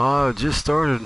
Oh, just started.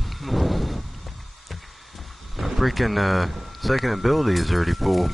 My freaking uh, second ability is already full.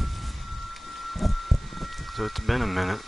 So it's been a minute.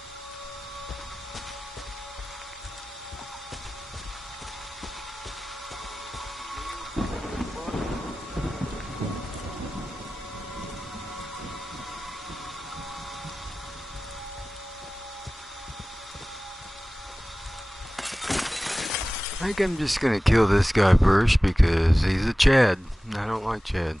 I'm just gonna kill this guy first because he's a Chad. I don't like Chad.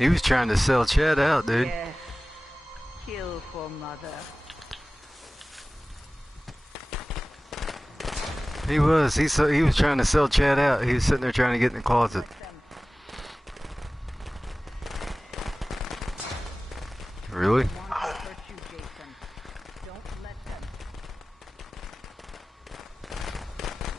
He was trying to sell Chad out, dude. Yes. Kill for mother. He was. He so he was trying to sell Chad out. He was sitting there trying to get in the closet.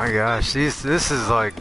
My gosh, this is like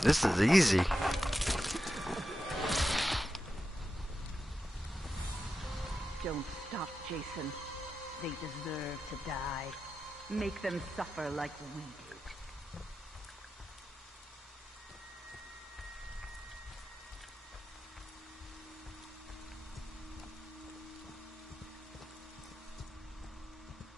this is easy. Don't stop, Jason. They deserve to die. Make them suffer like we did.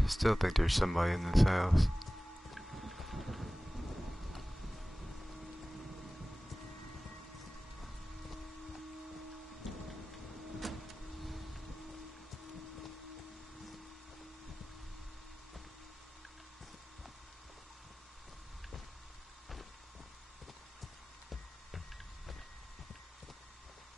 I still think there's somebody in this house.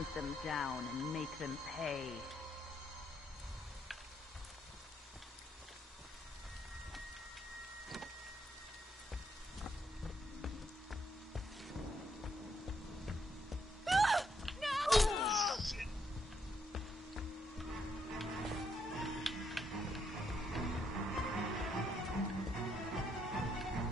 Hunt them down and make them pay.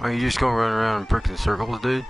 Are you just gonna run around in freaking circles, dude?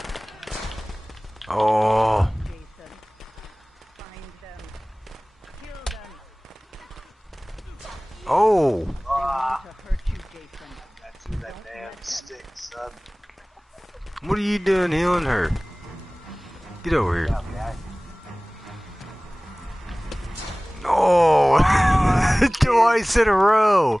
Twice in a row.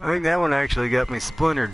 I think that one actually got me splintered.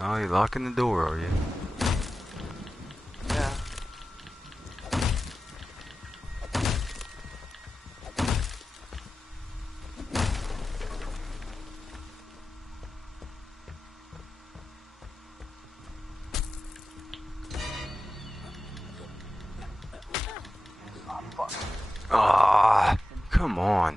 Oh, you're locking the door, are you?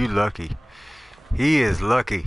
You lucky. He is lucky.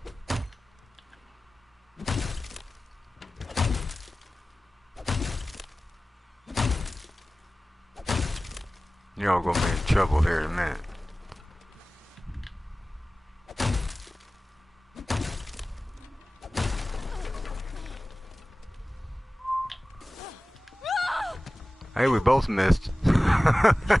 Both missed. I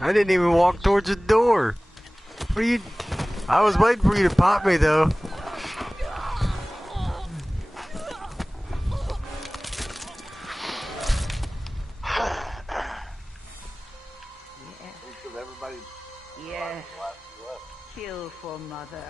didn't even walk towards the door. What are you? I was waiting for you to pop me though. Yes, Think of everybody yes. last left. Kill for mother.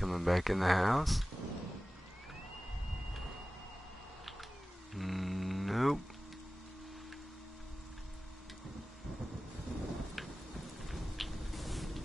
Coming back in the house? Nope.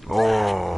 Oh.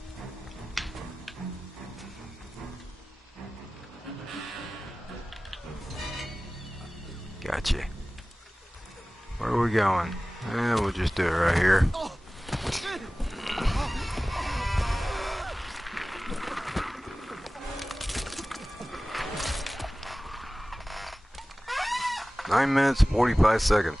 Nine minutes, 45 seconds.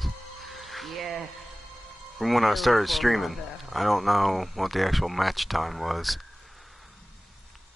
Yes. From when I started streaming. I don't know what the actual match time was.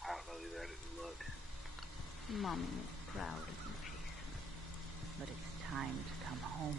I don't know either. I didn't look. Mommy is proud of you, Jason. But it's time to come home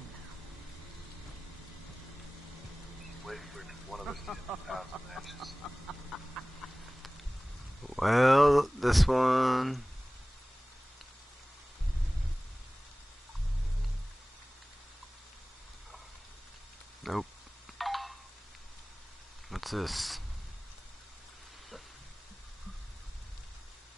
now. Wait for one of us to get the thousand matches. Well, this one. This?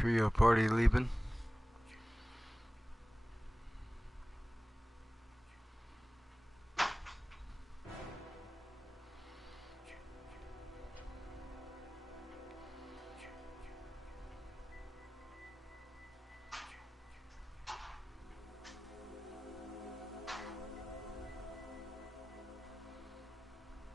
Trio party leaving?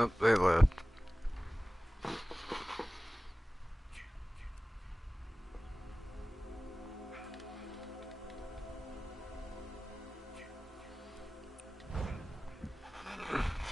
Nope, they left.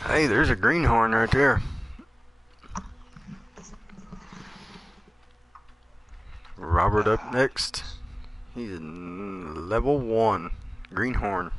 Hey, there's a greenhorn right there. Robert up next. He's level one. Greenhorn.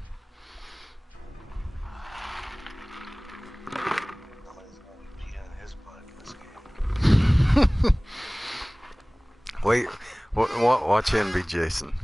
Wait, wa- wa- watch him be Jason. And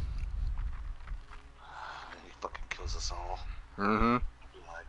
he fucking kills us all. Mm-hmm. I'd be like,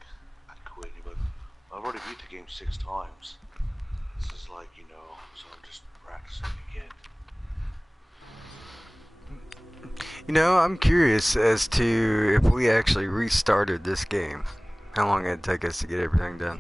I'd quit. But I've already beat the game six times. This is like, you know, so I'm just practicing again. You know, I'm curious as to if we actually restarted this game, how long it'd take us to get everything done.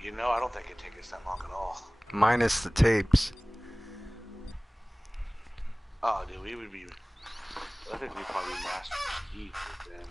You know, I don't think it'd take us that long at all. Minus the tapes. Oh, dude, we would be. I think we'd probably master Steve within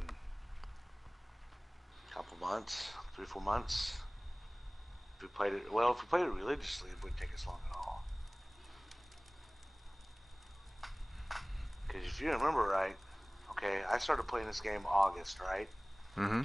a couple months, three, four months. If we played it, well, if we played it religiously, it wouldn't take us long at all. Because if you remember right, okay, I started playing this game August, right? Mm-hmm.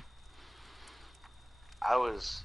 I was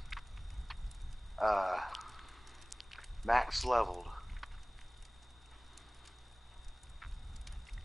uh, max leveled.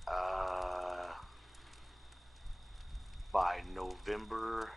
Uh, by November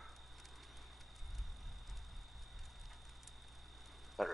3rd.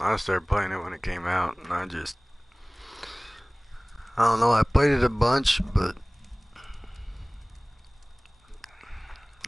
I started playing it when it came out, and I just. I don't know, I played it a bunch, but.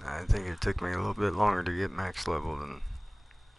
I think it took me a little bit longer to get max level than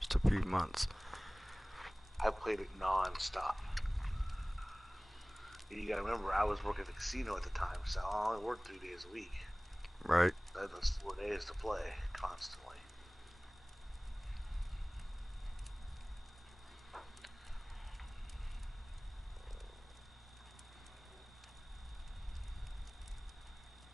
just a few months. I played it non-stop. And you gotta remember, I was working at the casino at the time, so I only worked three days a week. Right? I had those four days to play constantly.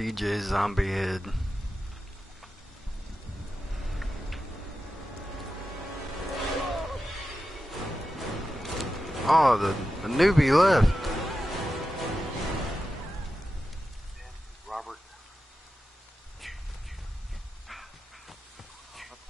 DJ Zombie Head. Oh, the, the newbie left. Robert.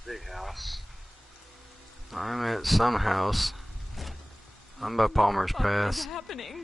Big house. I'm at some house. I'm by Palmer's oh, What is Pass. happening?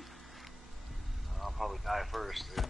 I'll probably die first, dude.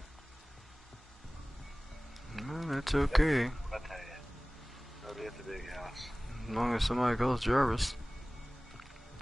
No, that's okay. I tell you. Nobody at the big house. As long as somebody calls Jarvis.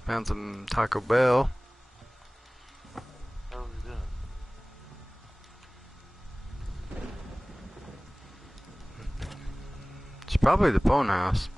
Found some Taco Bell. It's probably the phone house.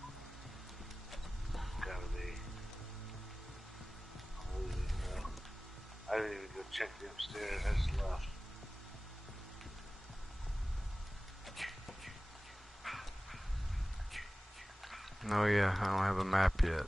Map yet.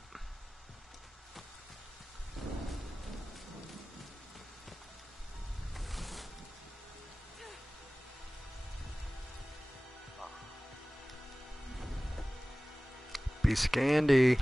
Piece of candy.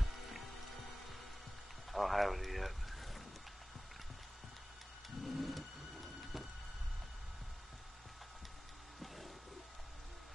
I don't have it yet.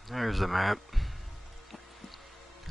There's the map.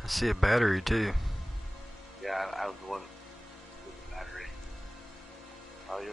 I see a battery too.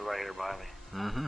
You're right here by me. Mm-hmm.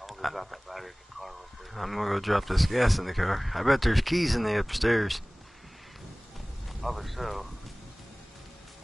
I'll go grab that battery in the car real quick. I'm gonna go drop this gas in the car. I bet there's keys in the upstairs. Probably so.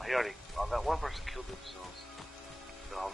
He already. Oh, that one person killed themselves. Dumb.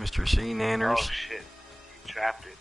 Mr. C. Nanners. Oh shit. He trapped it.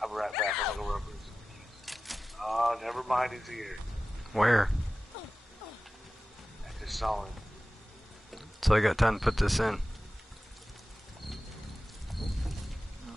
I'll be right back. I'm gonna go rub. Oh, ah, never mind. He's here. Where? I just saw him. So I got time to put this in.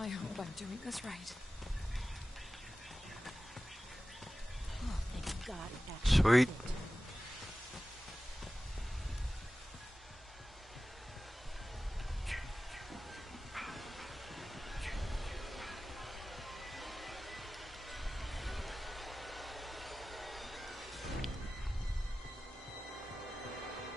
I hope I'm doing this right. Oh, thank God it actually Sweet.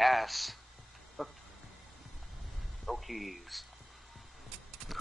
Gas. no keys.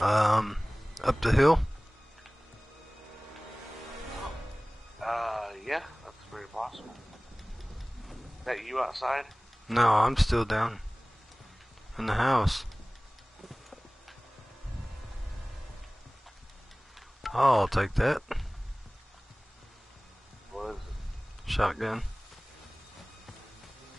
Um, up the hill. Uh, yeah, that's very possible. Is that you outside? No, I'm still down in the house. Oh, I'll take that What is it? shotgun.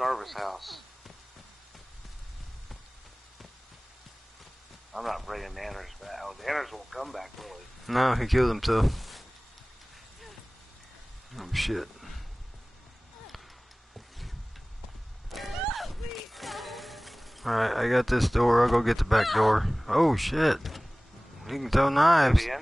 Jarvis house. I'm not bringing Nanners back. Oh, Nanners won't come back, really. No, he killed himself. Oh shit. Alright, I got this door. I'll go get the back door. Oh shit. He can throw knives. Is he in?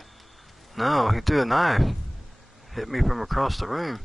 No, he threw a knife. Hit me from across the room.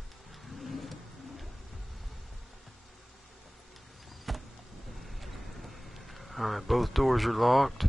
Alright, both doors are locked.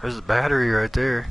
There's a battery right there.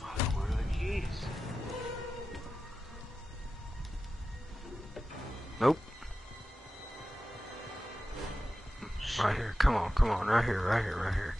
Oh, the? Nope. Right here. Come on, come on. Right here, right here, right here.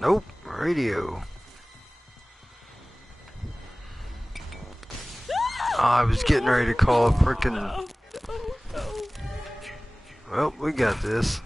Nope. Radio. Oh, I was getting ready to call a frickin' Well, we got this.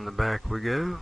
Down the back we go.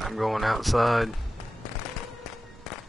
I'm going outside.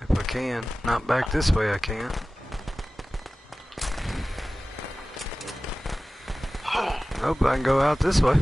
If I can. Not back this way I can't. Nope, I can go out this way.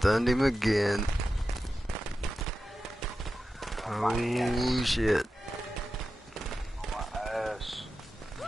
Stunned him again. Oh shit.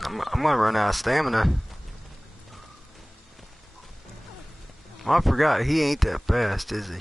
I'm, I'm gonna run out of stamina. Well, I forgot, he ain't that fast, is he?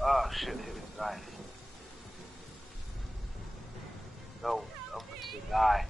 Oh, shit, hit his knife. No, I'm to die.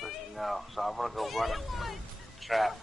But you know, so I'm gonna go run and trap.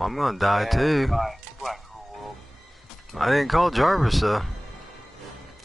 I'm gonna die Yeah, too. Bye. Cool. I didn't call Jarvis though.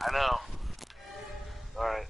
I know. Alright.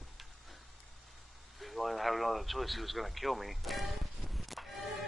He only have no other choice. He was gonna kill me. Here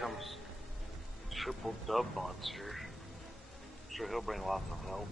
comes triple dub monster. I'm sure he'll bring lots of help.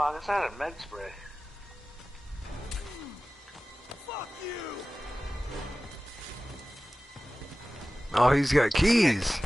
Oh, I guess I had a med spray. Fuck you! Oh, he's got keys.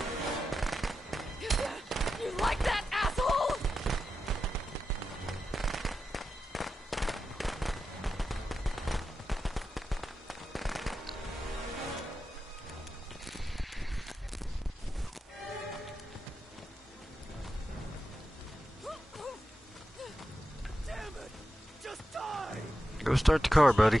Start the car, buddy.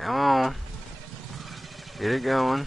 Come on. Get it going.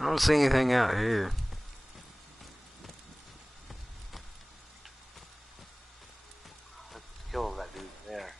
I don't see anything out here. Let's kill that dude there.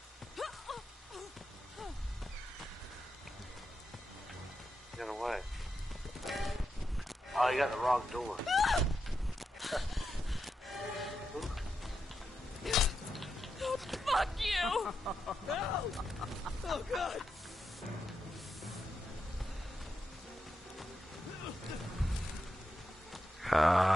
Get away. Oh, you got the wrong door.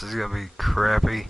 This is gonna be crappy.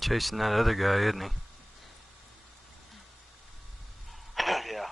Chasing that other guy, isn't he? yeah.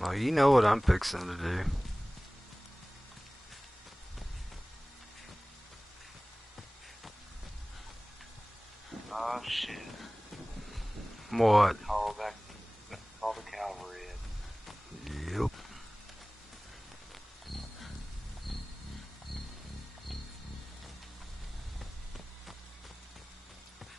Well, you know what I'm fixing to do. Oh shit. What?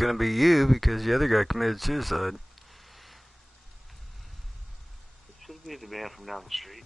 Well, you know it's gonna be you because the other guy committed suicide. It should be the man from down the street.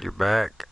You're back.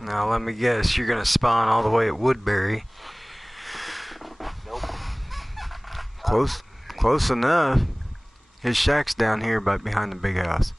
Now let me guess, you're gonna spawn all the way at Woodbury. Nope. Close, close enough. His shack's down here, but behind the big house.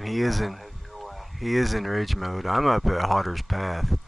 And he is in, Head your way. he is in rage mode. I'm up at Hotter's Path.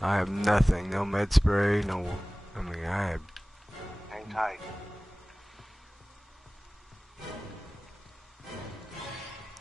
I have nothing, no med spray, no. I mean, I have Hang tight.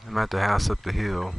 I'm at the house up the hill.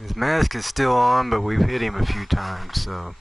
His mask is still on, but we've hit him a few times, so.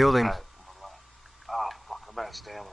Killed him. Oh, fuck, I'm out stamina.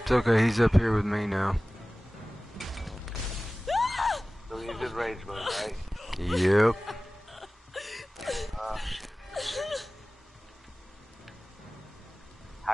It's okay, he's up here with me now. So you rage mode, right? Yep. Oh, shit.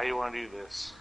you want to do this?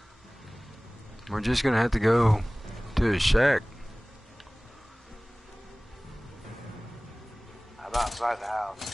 We're just gonna have to go to his shack. I'm outside the house.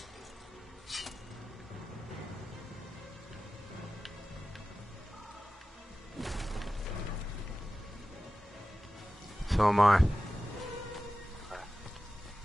So am I.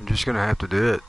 I'm just gonna have to do it.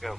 Go.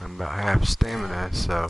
I'm about half stamina, so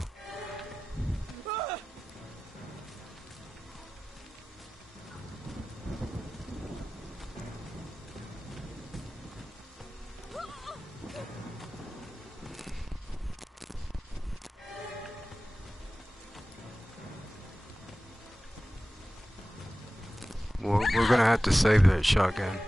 save that shotgun.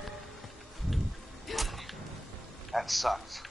That sucks.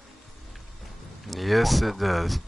Yes, it does.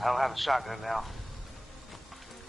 I don't have a shotgun now.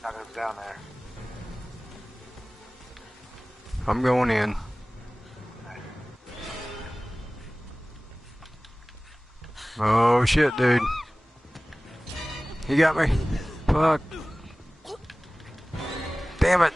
Shotgun's down there. I'm going in. Oh shit, dude. He got me. Fuck. Damn it.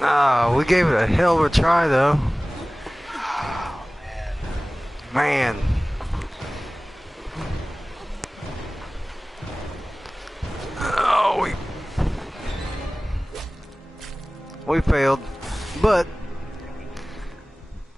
Ah, we gave it a hell of a try though. Man. We failed, but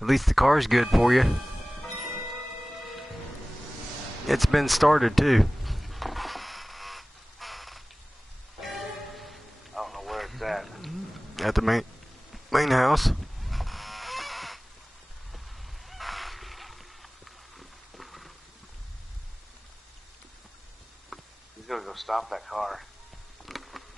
at least the car's good for you. It's been started too.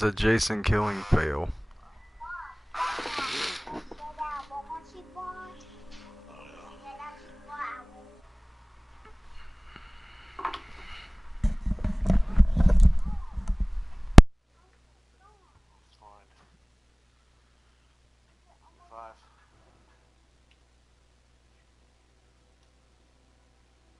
Was a Jason killing fail.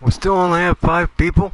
We still only have five people?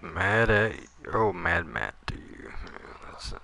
Mad at oh mad Matt to you. Yeah, that's it.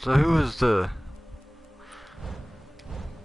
So who was the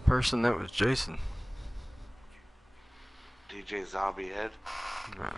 person that was Jason? DJ Zombie Head. No.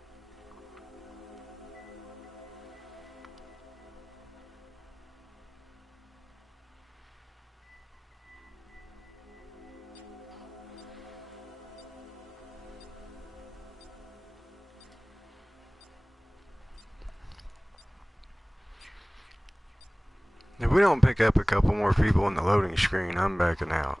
If we don't pick up a couple more people in the loading screen, I'm backing out.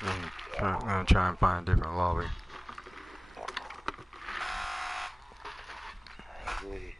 I'm, gonna try and find a different lobby. Hey.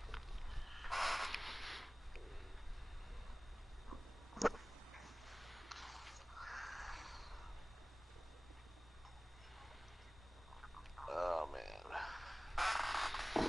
Oh man.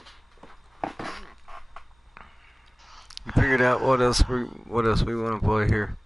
You figured out what else we what else we want to play here?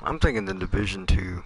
I'm thinking the Division Two.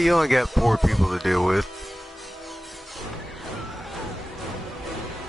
You only got four people to deal with.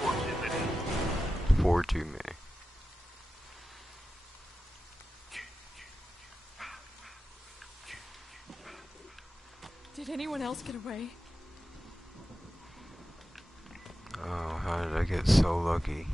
four too many. Four too many. Did anyone else get away? Oh, how did I get so lucky?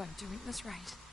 I'm doing this right.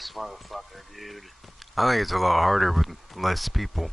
this motherfucker, dude. I think it's a lot harder with less people.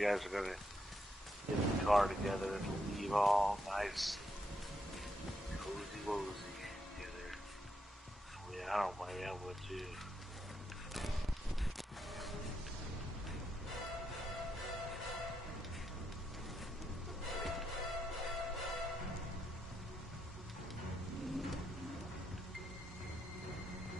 you guys are gonna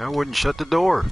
I wouldn't shut the door.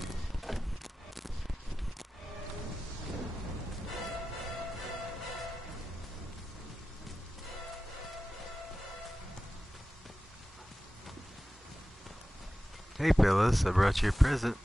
Hey fellas, I brought you a present.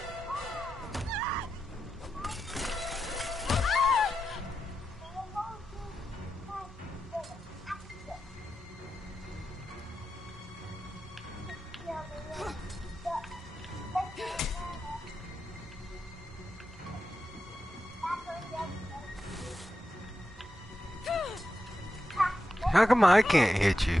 How come I can't hit you?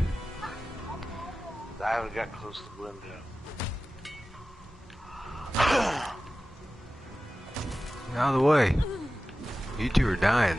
I haven't got close to the window. Out of the way. You two are dying.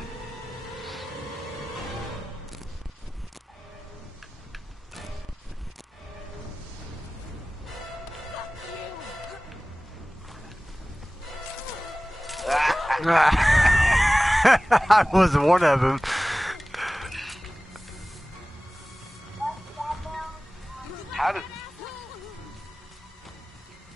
I was one of them.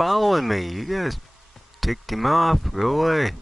Following me. You guys ticked him off. Go away.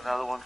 Another one?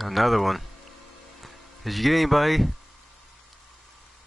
Another one. Did you get anybody?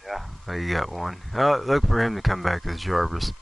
Yeah. Oh, you got one. Oh, look for him to come back as Jarvis.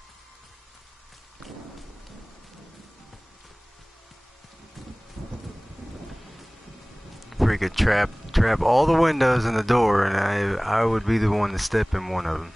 We trap trap all the windows and the door, and I I would be the one to step in one of them.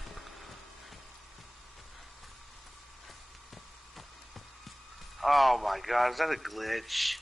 Oh my god, is that a glitch?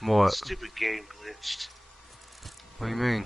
What? Stupid game glitched. What do you mean?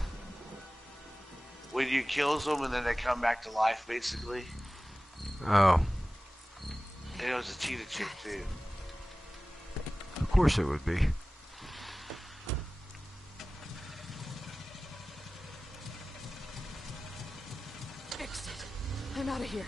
When you kills them and then they come back to life, basically. Oh, And it was a cheetah chick too. of course it would be. Fixed it. I'm out of here.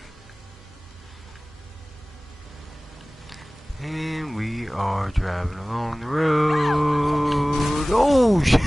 And we are driving along the road. Oh, shit.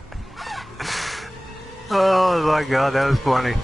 oh my god, that was funny.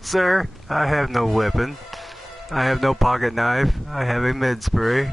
Sir, I have no weapon. I have no pocket knife. I have a med spray.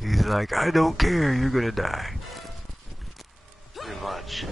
He's like, I don't care, you're gonna die. Pretty much.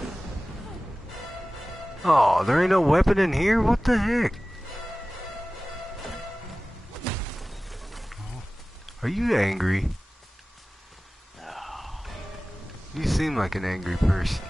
Oh, there ain't no weapon in here? What the heck? Are you angry? No. You seem like an angry person.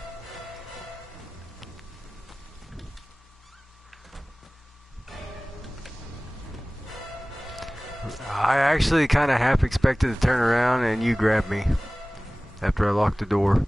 I actually kind of half expected to turn around and you grabbed me after I locked the door.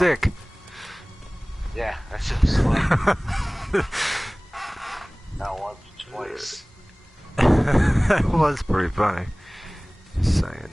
Stick. Yeah, that shit was funny. Not once, twice. that was pretty funny. Just saying.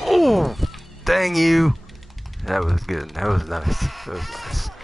Oh, dang you! That was good. That was nice. That was nice.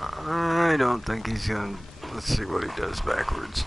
I don't think he's gonna. Let's see what he does backwards.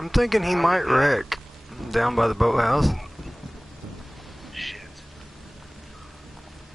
I'm thinking he might wreck down by the boathouse. Shit.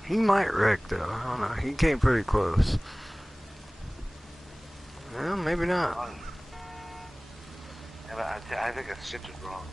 He might wreck though. I don't know. He came pretty close. Well, maybe not. Fun. Yeah, but I, I think I shifted wrong.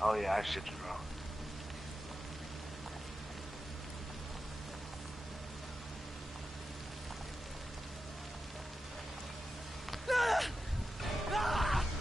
Oh yeah, I shifted wrong.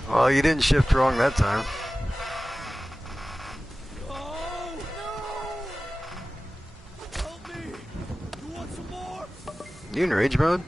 Well, you didn't shift wrong that time. You in rage mode?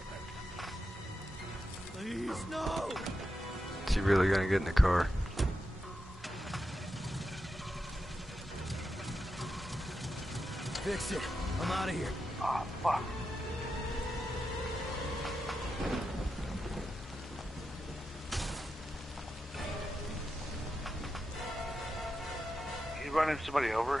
Somebody over?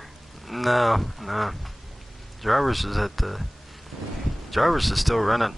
No, no. Jarvis is at the. Jarvis is still running.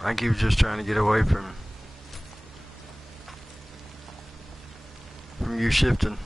I think he was just trying to get away from. from you shifting.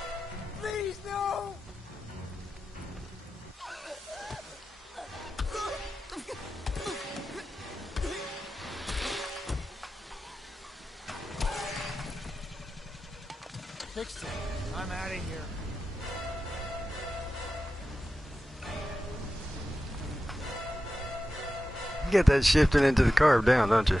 You get that shifting into the carve down, don't you?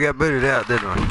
We got booted out, didn't we?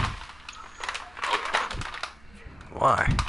Oh, Why?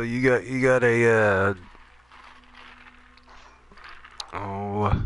So you got you got a uh, oh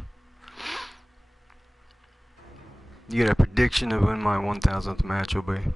you got a prediction of when my 1000th match will be? I don't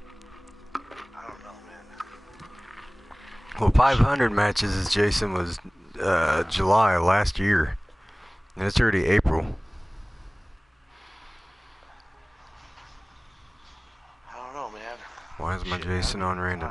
know, man. Well, 500 matches as Jason was uh, July last year. And it's already April. I don't know, man. Why is my Shit, Jason on random?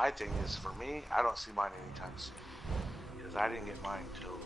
My thing is, for me, I don't see mine anytime soon. Because I didn't get mine until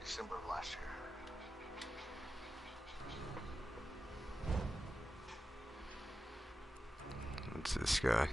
December of last year. What's this guy?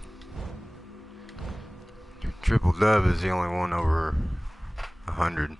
Triple Dove is the only one over 100.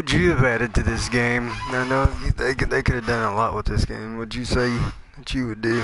Would you have added to this game? I know they could, they could have done a lot with this game. What'd you say that you would do?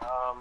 Um,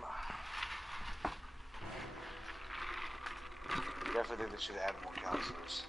definitely think they should have added more counselors.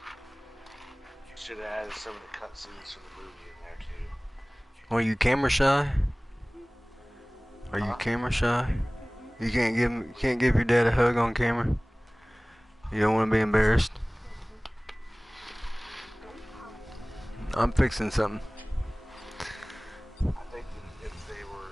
Should have added some of the cutscenes from the movie in there too. Are you camera shy? Are you Huh? camera shy? You can't give you can't give your dad a hug on camera. You don't want to be embarrassed. I'm fixing something. I think if they were,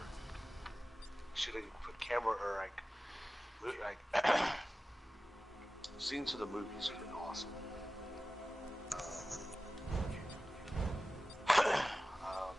should have put camera or like, like scenes of the movies would have been awesome. um,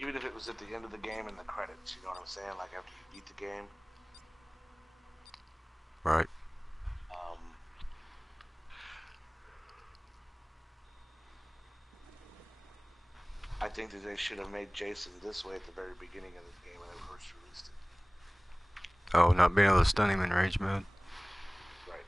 even if it was at the end of the game in the credits, you know what I'm saying? Like after you beat the game. Right. Um, think that they should have made Jason this way at the very beginning of the game when they first released it. Oh, not being able to stun him in rage mode. Right.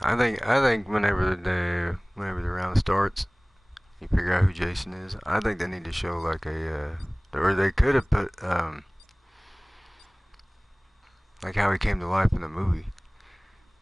I think I think whenever the whenever the round starts, you figure out who Jason is. I think they need to show like a uh, or they could have put um like how he came to life in the movie,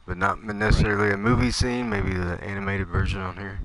but not necessarily a movie scene. Maybe the animated version on here.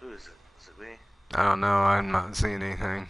Who is it? Is it me? I don't know. I'm not seeing anything.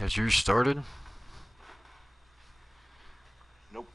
Has yours started? Nope.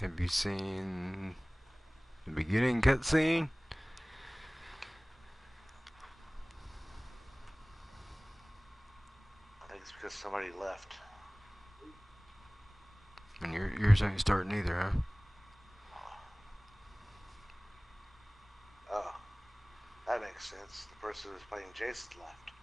Have you seen the beginning cutscene? I think it's because somebody left. And your yours ain't starting either, huh? Oh. That makes sense. The person who's playing Jason left.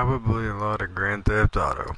Probably a lot of Grand Theft Auto.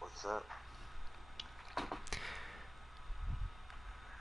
What's that?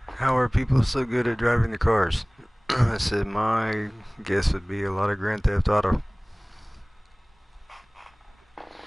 How are people so good at driving the cars? I said my guess would be a lot of Grand Theft Auto.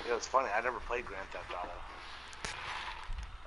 Yeah, it's funny. I never played Grand Theft Auto.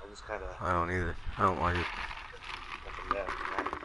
I just kind of I don't either. I don't like it. nothing there. Nothing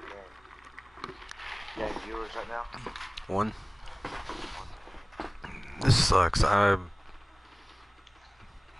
there. Yeah, viewers right now. One. This sucks. I.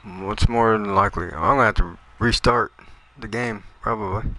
What's more than likely? I'm gonna have to restart the game, probably.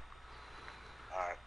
All right.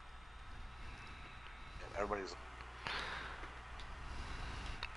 Everybody's